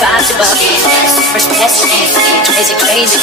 impossible, super special, crazy, crazy.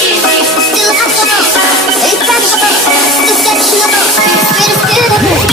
Still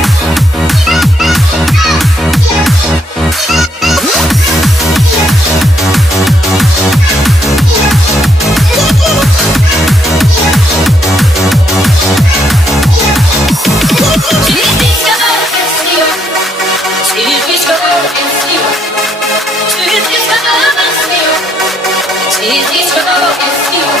possible, incredible, exceptional,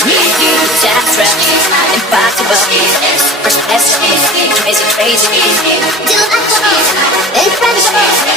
greatest Impossible, super special, crazy, crazy. Super sexy.